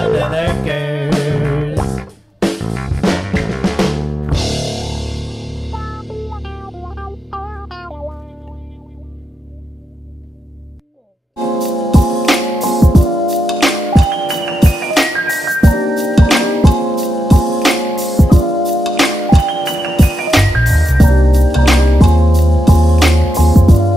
under the curse.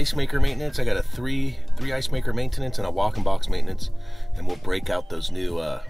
Ice maker maintenance. I got a three three ice maker maintenance and a walking box maintenance, and we'll break out those new uh,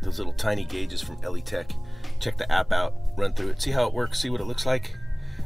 those little tiny gauges from Elitech. Check the app out, run through it, see how it works, see what it looks like,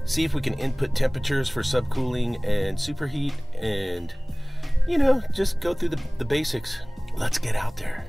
see if we can input temperatures for subcooling and superheat, and you know, just go through the, the basics. Let's get out there.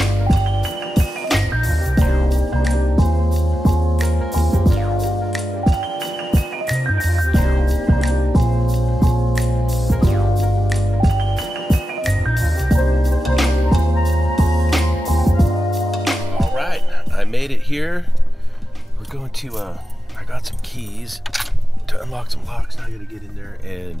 There and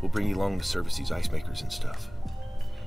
we'll bring you along to service these ice makers and stuff.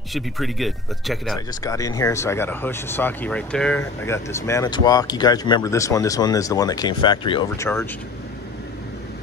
Should be pretty good. Let's check it out. I just got in here, so I got a Hoshizaki right there. I got this Manitowoc. You guys remember this one? This one is the one that came factory overcharged.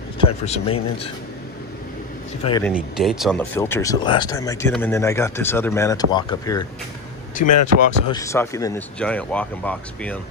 It's time for some maintenance. See if I had any dates on the filters the last time I did them. And then I got this other Manitowoc up here. Two Manitowoc's, a Hoshizaki, and then this giant walking box BM.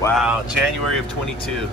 Wow, January of 22.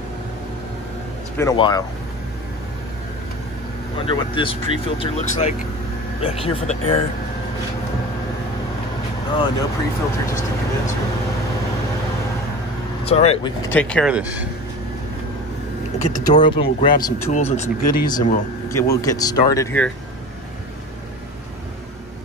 Been a while. Wonder what this pre-filter looks like back here for the air. Oh, no pre-filter just to get condenser. It's all right. We can take care of this. We'll get the door open. We'll grab some tools and some goodies, and we'll get we'll get started here.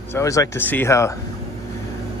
So I always like to see how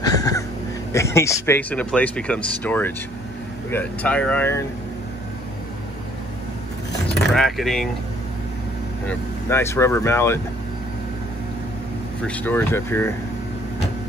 any space in a place becomes storage. We got tire iron, bracketing, and a nice rubber mallet for storage up here.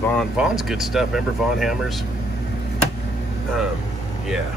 Vaughan, Vaughan's good stuff. Remember Vaughan hammers? Um, yeah.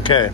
Okay.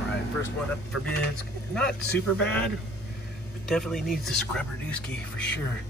All right, first one up for bids. Not super bad. but definitely needs the scrubber dooski for sure.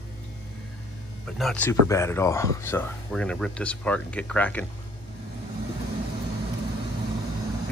But not super bad at all. So we're gonna rip this apart and get cracking.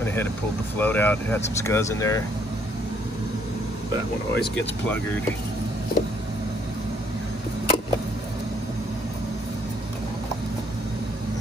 Went ahead and pulled the float out. It had some scuzz in there. That one always gets pluggered.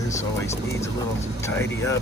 This always needs a little tidy up.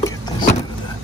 Get this out of the.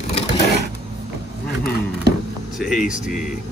Mmm, tasty.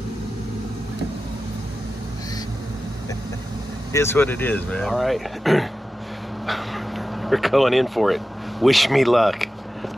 Is what it is, man. All right. We're going in for it. Wish me luck.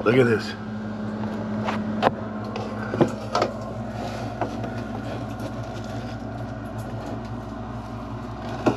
Look at this.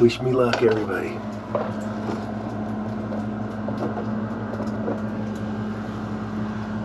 Wish me luck, everybody.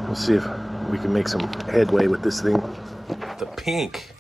We'll see if we can make some headway with this thing. The pink,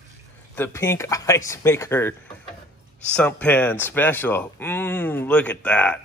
the pink ice maker sump pan special. Mmm, look at that.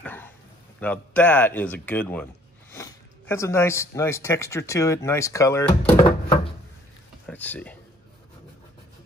Now that is a good one. Has a nice, nice texture to it, nice color. Let's see.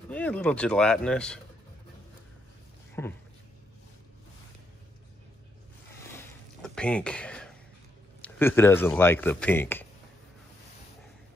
Yeah, a little gelatinous. Hmm. The pink. Who doesn't like the pink?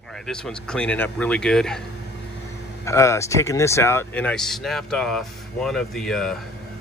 All right, this one's cleaning up really good. Uh, I was taking this out and I snapped off one of the uh,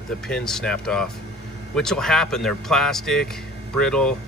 the pins snapped off, which will happen. They're plastic, brittle.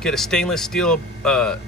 Get a stainless steel. Uh,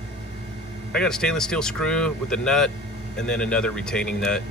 I got a stainless steel screw with a nut and then another retaining nut,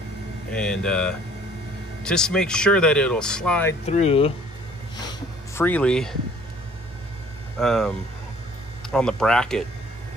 and uh, just make sure that it'll slide through freely um, on the bracket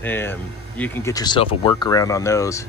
and you can get yourself a workaround on those.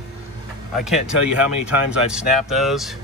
I can't tell you how many times I've snapped those.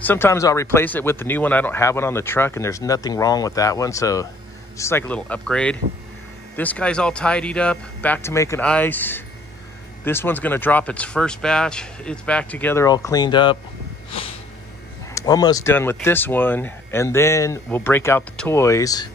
Sometimes I'll replace it with the new one. I don't have one on the truck and there's nothing wrong with that one. So just like a little upgrade. This guy's all tidied up, back to making ice. This one's gonna drop its first batch. It's back together, all cleaned up. Almost done with this one. And then we'll break out the toys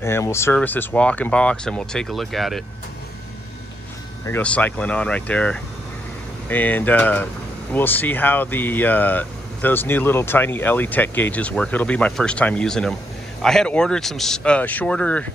and we'll service this walking box and we'll take a look at it. There goes cycling on right there. And uh, we'll see how the uh, those new little tiny Tech gauges work. It'll be my first time using them. I had ordered some uh, shorter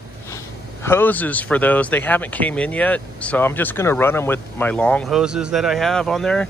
hoses for those. They haven't came in yet, so I'm just gonna run them with my long hoses that I have on there.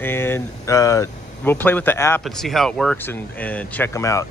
And uh, we'll play with the app and see how it works and, and check them out.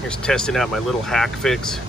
Here's testing out my little hack fix.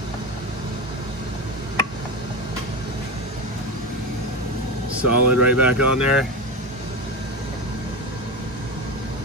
Solid right back on there.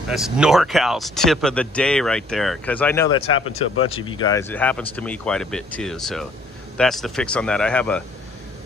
That's NorCal's tip of the day right there. Because I know that's happened to a bunch of you guys. It happens to me quite a bit too. So that's the fix on that. I have a,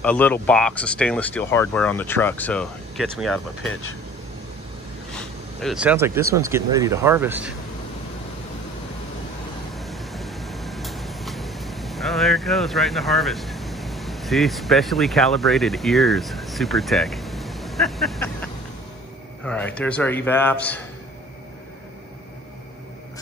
a little box of stainless steel hardware on the truck. So it gets me out of a pinch. It sounds like this one's getting ready to harvest. Oh, there it goes, right in the harvest. See, specially calibrated ears, Super Tech. All right, there's our evaps.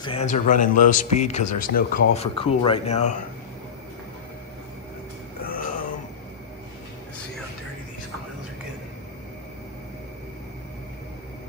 Fans are running low speed because there's no call for cool right now. Um, see how dirty these coils are getting.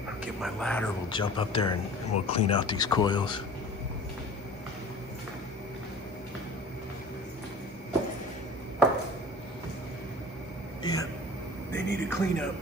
I'll get my ladder, we'll jump up there and, and we'll clean out these coils. Yeah, they need a cleanup.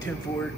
10 forward.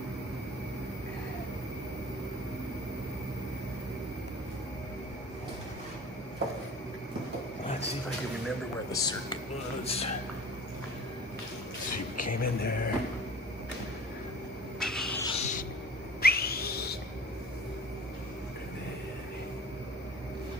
Let's see if I can remember where the circuit was. See what came in there.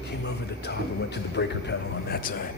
Came over the top and went to the breaker panel on that side.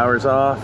Power's off.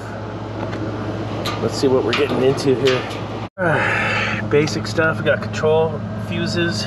Let's see what we're getting into here. Basic stuff, we got control fuses,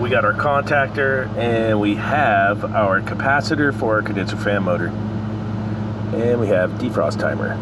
we got our contactor, and we have our capacitor for our condenser fan motor. And we have defrost timer.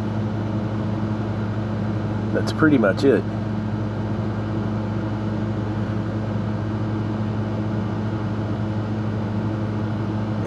That's pretty much it.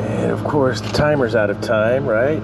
And of course the timer's out of time, right?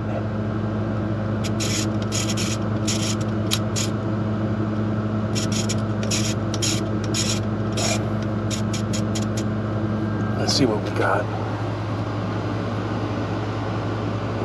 See what we got.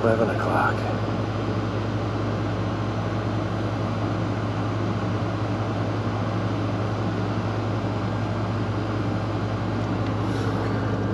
11 o'clock.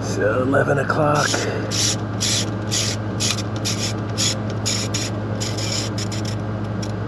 So 11 o'clock.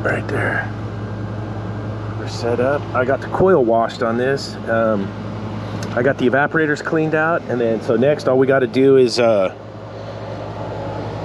Right there. We're set up. I got the coil washed on this. Um, I got the evaporators cleaned out and then so next all we got to do is uh,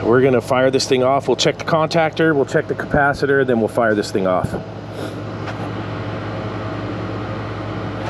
we're gonna fire this thing off we'll check the contactor we'll check the capacitor then we'll fire this thing off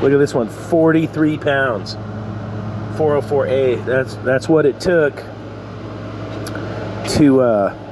look at this one 43 pounds 404A that's that's what it took to uh,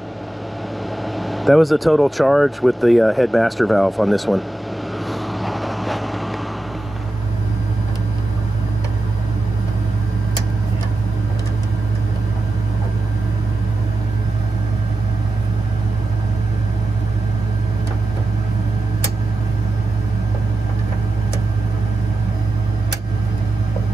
that was the total charge with the uh, headmaster valve on this one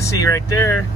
goosey right there.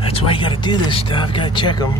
That's why you gotta do this stuff. Gotta check them.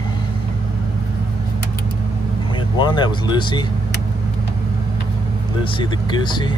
We had one that was Lucy. Lucy the Goosey.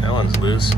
That one's loose.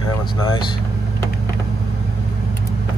That one's nice.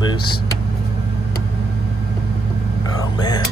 Loose. Oh man.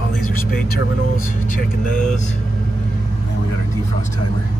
All these are spade terminals, checking those. And we got our defrost timer.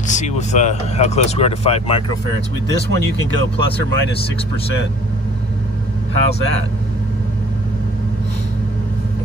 We'll see with uh, how close we are to five microfarads. With this one, you can go plus or minus 6%. How's that?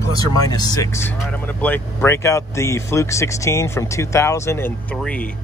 Plus or minus six. All right, I'm gonna break out the Fluke 16 from 2003.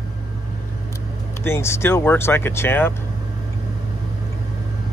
Thing still works like a champ.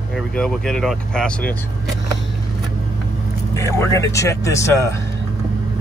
There we go, we'll get it on capacitance. And we're gonna check this, uh,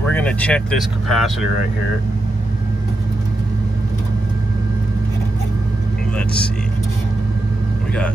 we're gonna check this capacitor right here. Let's see. We got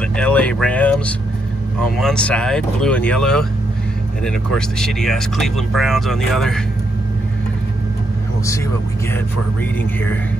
the LA Rams on one side, blue and yellow, and then of course the shitty ass Cleveland Browns on the other. And we'll see what we get for a reading here.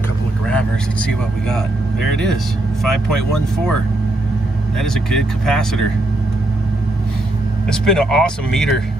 A couple of grabbers, let's see what we got. There it is, 5.14. That is a good capacitor. It's been an awesome meter.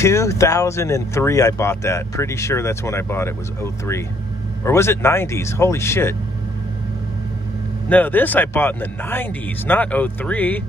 2003 I bought that. Pretty sure that's when I bought it was 03. Or was it 90s? Holy shit. No, this I bought in the 90s, not 03.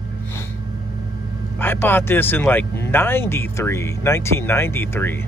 I bought this in like 93, 1993.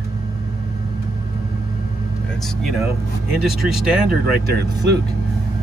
That's, you know, industry standard right there, the Fluke.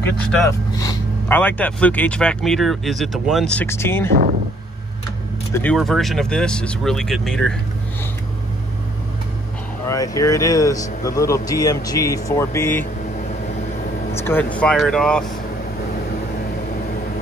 Good stuff. I like that Fluke HVAC meter. Is it the 116? The newer version of this is really good meter. All right, here it is, the little DMG 4B. Let's go ahead and fire it off.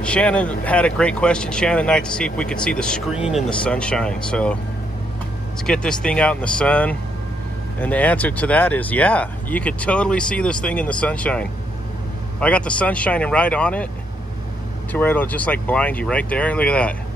Shannon had a great question, Shannon to see if we could see the screen in the sunshine. So let's get this thing out in the sun. And the answer to that is yeah, you could totally see this thing in the sunshine. I got the sun shining right on it to where it'll just like blind you right there. Look at that.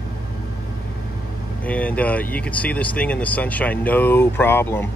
And uh, you could see this thing in the sunshine, no problem.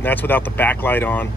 And that's without the backlight on.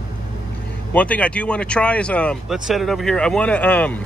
One thing I do want to try is, um, let's set it over here. I want to, um,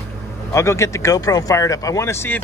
I'll go get the GoPro and fire it up. I want to see if,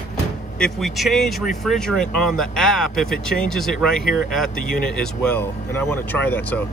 if we change refrigerant on the app, if it changes it right here at the unit as well. And I want to try that. So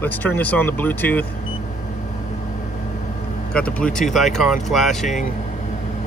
let's turn this on the Bluetooth. Got the Bluetooth icon flashing.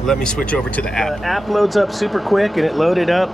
Let me switch over to the app. The app loads up super quick and it loaded up.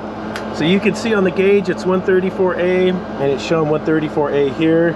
So you can see on the gauge it's 134A and it's showing 134A here.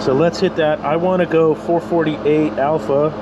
So let's hit that. I want to go 448 alpha.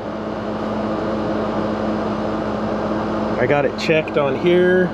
I got it checked on here.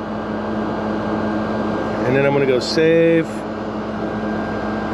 And then I'm going to go save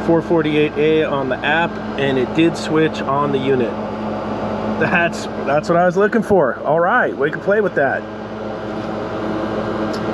448A on the app and it did switch on the unit. That's that's what I was looking for. All right, we can play with that.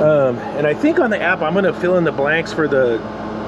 Um, and I think on the app I'm going to fill in the blanks for the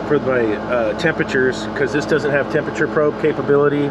for my uh, temperatures because this doesn't have temperature probe capability.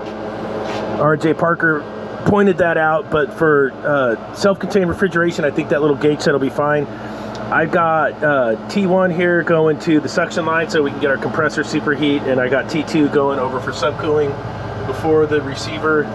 RJ Parker pointed that out, but for uh, self-contained refrigeration, I think that little gauge set will be fine. I've got uh, T1 here going to the suction line so we can get our compressor superheat, and I got T2 going over for subcooling before the receiver.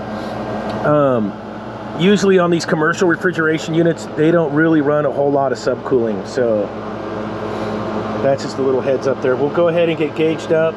Um, usually on these commercial refrigeration units, they don't really run a whole lot of subcooling, so that's just a little heads up there. We'll go ahead and get gauged up.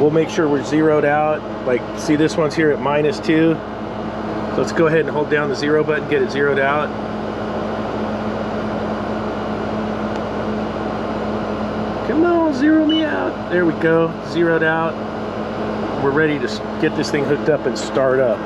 We'll make sure we're zeroed out. Like, see this one's here at minus two. So let's go ahead and hold down the zero button, get it zeroed out. Come on, zero me out. There we go, zeroed out. We're ready to get this thing hooked up and start up.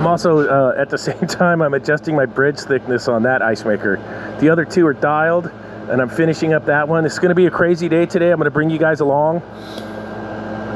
I'm also, uh, at the same time, I'm adjusting my bridge thickness on that ice maker. The other two are dialed, and I'm finishing up that one. It's gonna be a crazy day today. I'm gonna bring you guys along.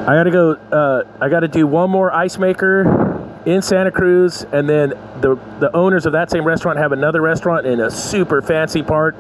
I gotta go, uh, I gotta do one more ice maker in Santa Cruz, and then the the owners of that same restaurant have another restaurant in a super fancy part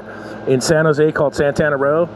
in San Jose called Santana Row.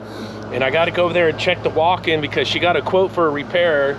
and I got to go over there and check the walk-in because she got a quote for a repair.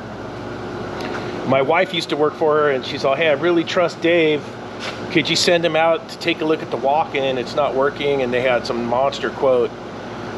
My wife used to work for her, and she's all, "Hey, I really trust Dave. Could you send them out to take a look at the walk-in? It's not working." And they had some monster quote,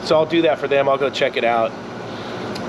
so I'll do that for them. I'll go check it out.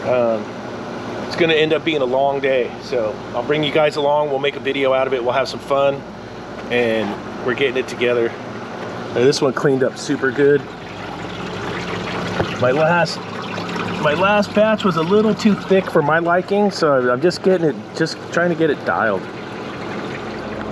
Um, it's going to end up being a long day, so I'll bring you guys along. We'll make a video out of it. We'll have some fun, and we're getting it together. Now, this one cleaned up super good. My last my last batch was a little too thick for my liking, so I'm just getting it, just trying to get it dialed.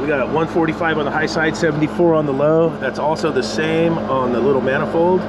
We got 145 on the high side, 74 on the low. That's also the same on the little manifold.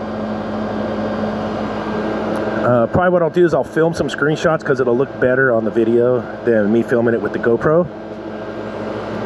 Uh, probably what I'll do is I'll film some screenshots because it'll look better on the video than me filming it with the GoPro.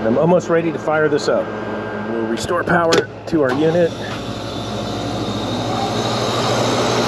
I'm almost ready to fire this up. We'll restore power to our unit.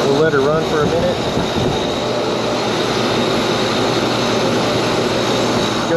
We'll let her run for a minute.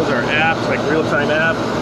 Our app, like real-time app.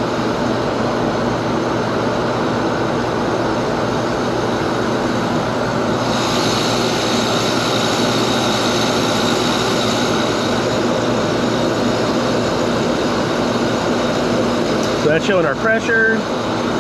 So that's showing our pressure,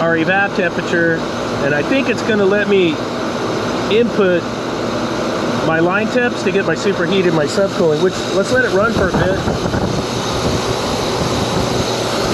our evap temperature, and I think it's gonna let me input my line temps to get my superheat and my subcooling, which let's let it run for a bit.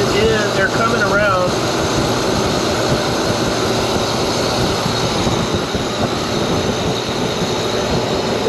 It is, they're coming around.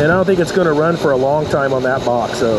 And I don't think it's gonna run for a long time on that box, so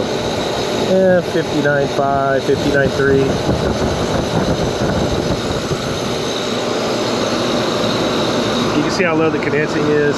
yeah, 59.5, 59.3. You can see how low the condensing is.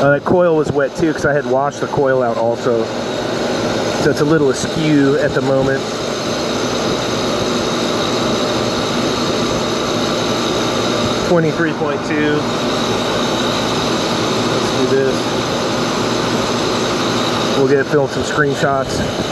Uh, that coil was wet too because I had washed the coil out also. So it's a little askew at the moment. Twenty-three point two. Let's do this. We'll get filmed some screenshots.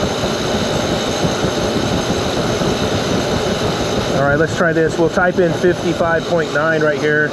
All right, let's try this. We'll type in 55.9 right here.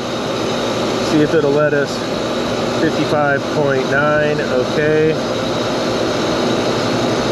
See if it'll let us. 55.9, okay.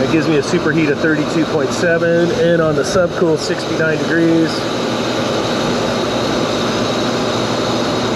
That gives me a superheat of 32.7 and on the subcool 69 degrees.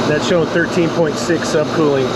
That's showing 13.6 subcooling.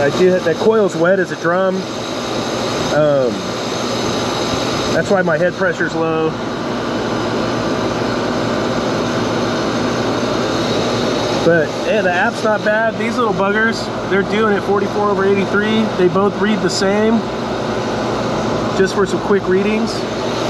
I did, that coil's wet as a drum. Um, that's why my head pressure's low. But yeah, the app's not bad. These little buggers, they're doing it 44 over 83. They both read the same. Just for some quick readings.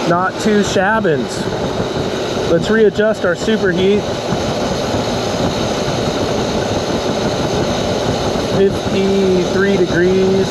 Not two shabbins. Let's readjust our superheat. 53 degrees.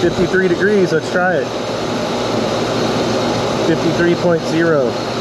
53 degrees, let's try it. 53.0.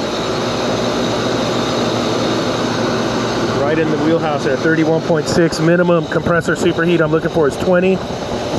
right in the wheelhouse at 31.6 minimum compressor superheat. I'm looking for is 20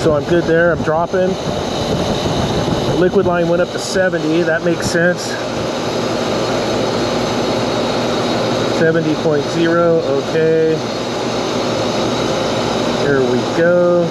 so I'm good there. I'm dropping. The liquid line went up to 70 that makes sense. 70.0 okay. Here we go.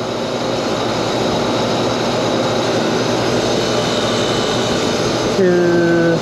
Two.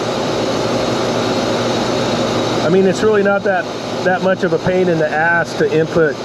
I mean it's really not that that much of a pain in the ass to input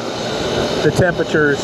the temperatures,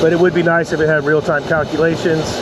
but it would be nice if it had real-time calculations.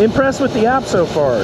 Impressed with the app so far.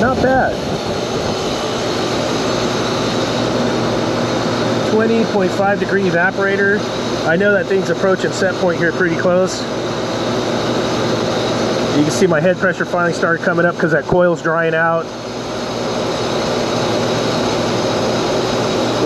Not bad. 20.5 degree evaporator. I know that thing's approaching set point here pretty close. You can see my head pressure finally started coming up because that coil's drying out.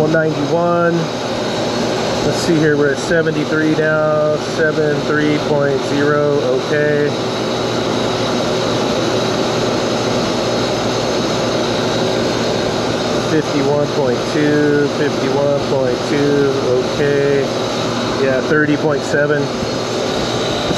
191. Let's see here, we're at 73 now, 73.0, okay. Fifty-one point two, fifty-one point two, okay. Yeah, thirty point seven.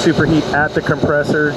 Superheat at the compressor.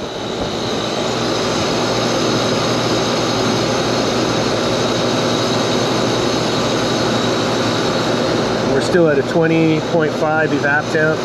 Still at a 20.5 evap temp.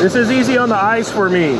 This is easy on the ice for me.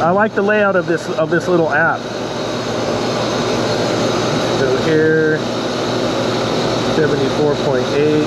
I like the layout of this of this little app. So here, 74.8.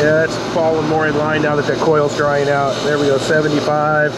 Yeah, it's falling more in line now that the coil's drying out. There we go, 75.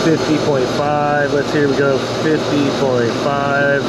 0.0. 50.5. Let's here we go, 50.5.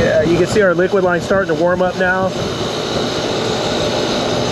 Yeah, you can see our liquid line starting to warm up now.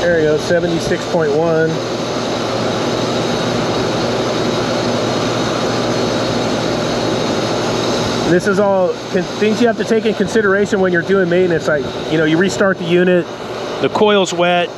There we go, 76.1. This is all things you have to take in consideration when you're doing maintenance. Like, you know, you restart the unit, the coil's wet,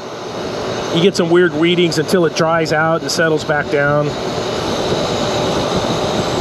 you get some weird readings until it dries out and settles back down.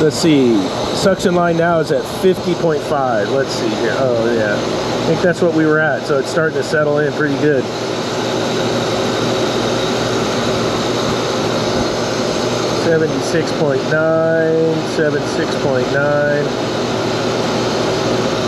Let's see, suction line now is at 50.5. Let's see here. Oh, yeah. I think that's what we were at. So it's starting to settle in pretty good. Seventy-six point nine, seventy-six point nine.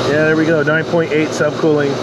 Yeah, there we go. Nine point eight subcooling.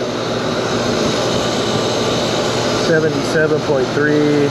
77.3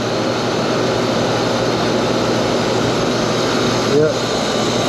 Yep,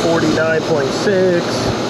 49.6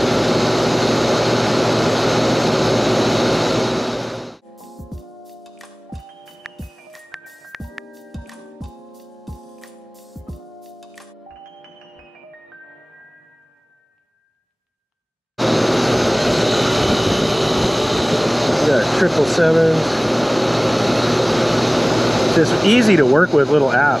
to work with little app.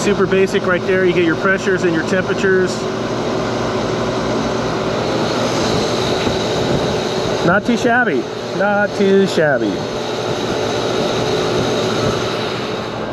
Super basic right there. You get your pressures and your temperatures. Not too shabby. Not too shabby.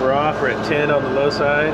We're off. We're at 10 on the low side.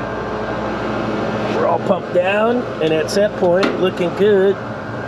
We're all pumped down and at set point, looking good.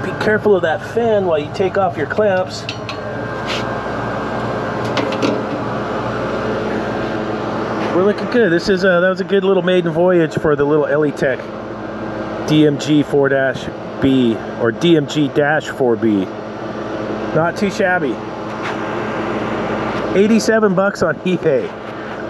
Be careful of that fin while you take off your clamps. We're looking good. This is a, that was a good little maiden voyage for the little Elitech DMG 4-B or DMG-4B. Not too shabby. 87 bucks on eBay.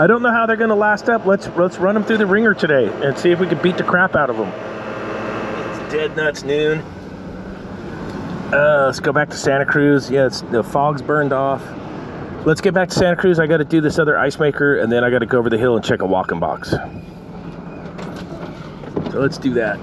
I don't know how they're going to last up. Let's let's run them through the ringer today and see if we can beat the crap out of them. It's dead nuts noon. Uh, let's go back to Santa Cruz. Yeah, the fog's burned off. Let's get back to Santa Cruz. I got to do this other ice maker, and then I got to go over the hill and check a walking box. So let's do that.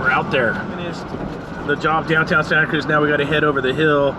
We're out there. Finished the job downtown Santa Cruz. Now we got to head over the hill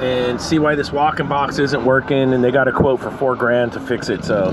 and see why this walking box isn't working and they got a quote for four grand to fix it so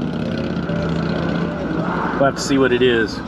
we'll have to see what it is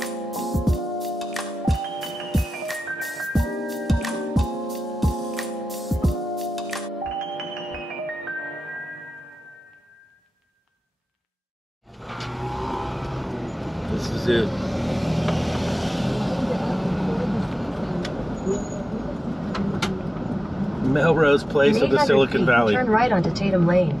Melrose Place of the Silicon feet, Valley Turn right onto Tatum Lane.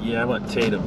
Yeah, I want Tatum.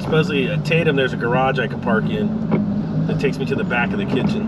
Supposedly at Tatum there's a garage I can park in that takes me to the back of the kitchen.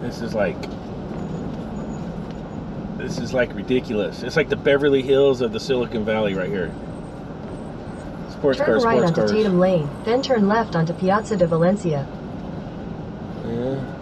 This is like this is like ridiculous. It's like the Beverly Hills of the Silicon Valley right here. Sports Turn cars, right sports onto cars. Tatum Lane, then turn left onto Piazza de Valencia. Yeah.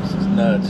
This is nuts.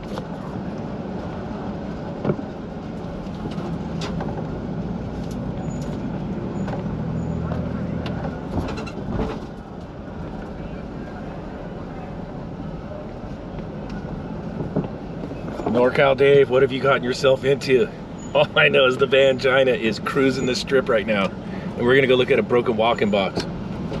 NorCal Dave, what have you gotten yourself into? All I know is the Van Gina is cruising the strip right now. And we're gonna go look at a broken walk-in box. All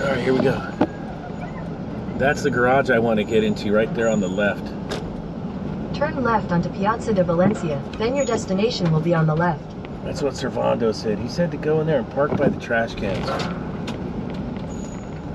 right, here we go. That's the garage I want to get into right there on the left. Turn left onto Piazza de Valencia, then your destination will be on the left. That's what Servando said. He said to go in there and park by the trash cans.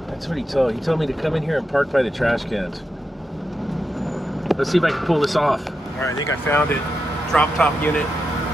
That's what he told. He told me to come in here and park by the trash cans. Let's see if I can pull this off. All right, I think I found it. Drop top unit,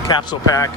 capsule pack,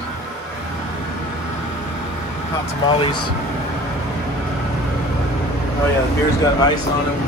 hot tamales. Oh yeah, the beer's got ice on them.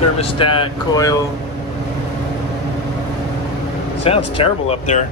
Thermostat, coil. Sounds terrible up there.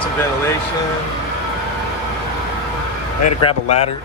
Some ventilation. I gotta grab a ladder.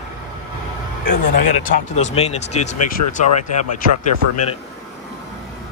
And then I gotta talk to those maintenance dudes to make sure it's all right to have my truck there for a minute.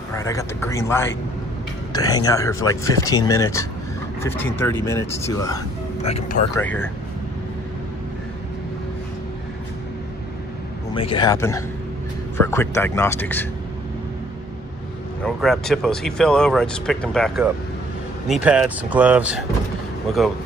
All right, I got the green light to hang out here for like 15 minutes, 15, 30 minutes to, uh, I can park right here. We'll make it happen for a quick diagnostics. And we'll grab Tippo's. He fell over, I just picked him back up. Knee pads, some gloves. We'll go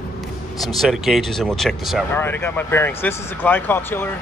some set of gauges and we'll check this out. All right, I got my bearings. This is the glycol chiller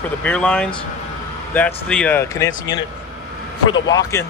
for the beer lines. That's the uh, condensing unit for the walk-in.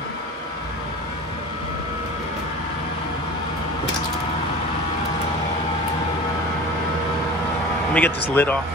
Let me get this lid off.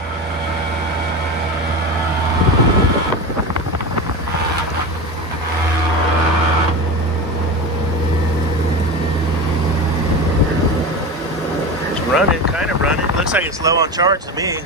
It's running, kind of running. Looks like it's low on charge to me.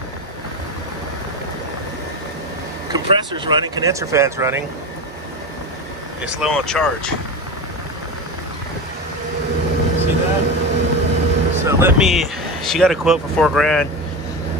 Compressor's running, condenser fan's running. It's low on charge. See that? So let me, she got a quote for four grand,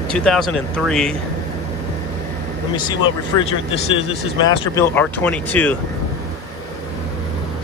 2003. Let me see what refrigerant this is. This is Master-Bilt R22.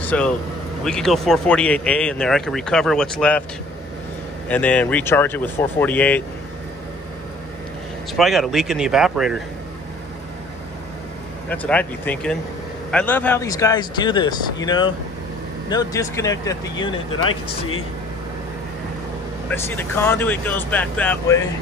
So we could go 448A in there. I could recover what's left and then recharge it with 448. It's probably got a leak in the evaporator. That's what I'd be thinking. I love how these guys do this, you know? No disconnect at the unit that I can see. I see the conduit goes back that way.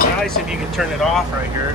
Nice if you can turn it off right here.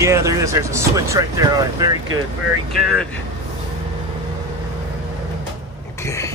Yeah, there is. There's a switch right there. All right, very good, very good. Okay.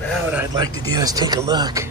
Now what I'd like to do is take a look.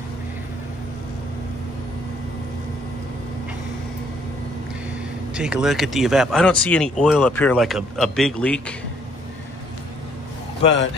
Take a look at the evap. I don't see any oil up here like a, a big leak. But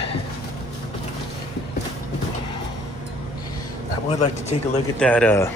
I would like to take a look at that uh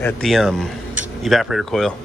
at the um evaporator coil.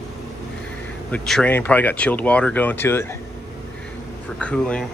The train probably got chilled water going to it for cooling.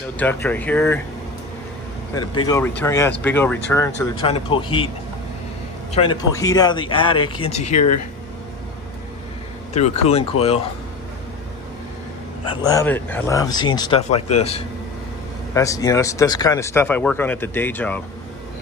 No duct right here. Got a big old return. Yeah, it's big old return. So they're trying to pull heat, trying to pull heat out of the attic into here through a cooling coil. I love it. I love seeing stuff like this. That's you know, that's this kind of stuff I work on at the day job.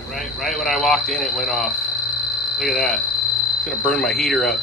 Right, right when I walked in, it went off. Look at that. Gonna burn my heater up.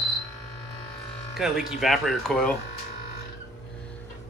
Got a leaky evaporator coil.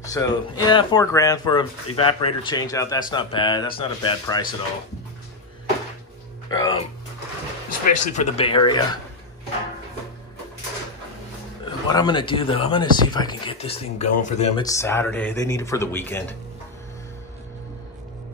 So yeah, four grand for an evaporator change out. That's not bad. That's not a bad price at all. Um, especially for the Bay Area. What I'm gonna do though, I'm gonna see if I can get this thing going for them. It's Saturday. They need it for the weekend.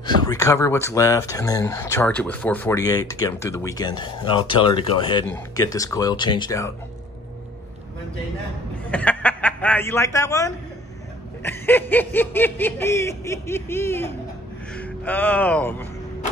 So recover what's left and then charge it with 448 to get them through the weekend. And I'll tell her to go ahead and get this coil changed out. Monday night. you like that one? oh,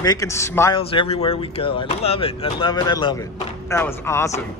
making smiles everywhere we go. I love it. I love it. I love it. That was awesome.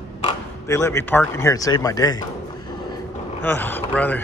They let me park in here and save my day. Oh, brother.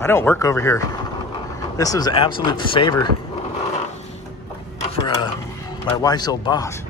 I don't work over here. This an absolute favor for uh, my wife's old boss.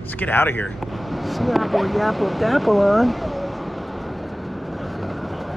Let's get out of here. Snapple, yapple, dapple on.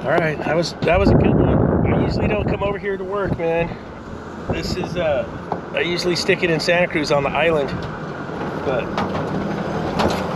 All right, that was that was a good one. I usually don't come over here to work, man. This is uh, I usually stick it in Santa Cruz on the island, but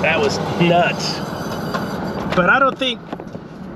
that was nuts. But I don't think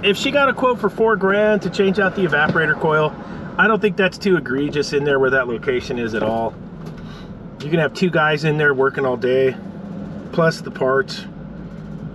if she got a quote for four grand to change out the evaporator coil, I don't think that's too egregious in there where that location is at all. You can have two guys in there working all day, plus the parts,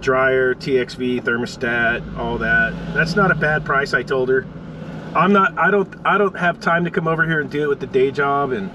dryer, TXV, thermostat, all that. That's not a bad price, I told her. I'm not, I don't, I don't have time to come over here and do it with the day job and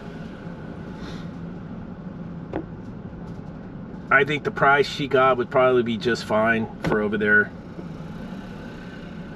I think the price she got would probably be just fine for over there.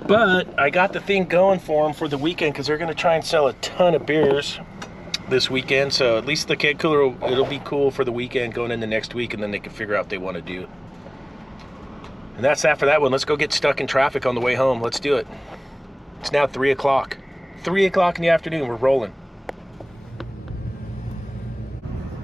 But I got the thing going for them for the weekend because they're going to try and sell a ton of beers this weekend. So at least the keg cooler, will, it'll be cool for the weekend going into next week and then they can figure out what they want to do. And that's that for that one. Let's go get stuck in traffic on the way home. Let's do it. It's now 3 o'clock. 3 o'clock in the afternoon. We're rolling.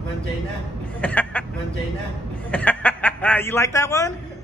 Monday night. Monday night. you like that one?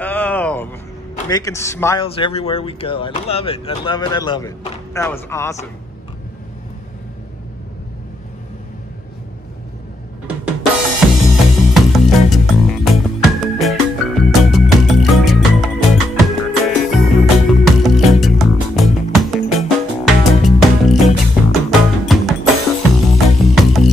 Oh, making smiles everywhere we go. I love it. I love it. I love it. That was awesome.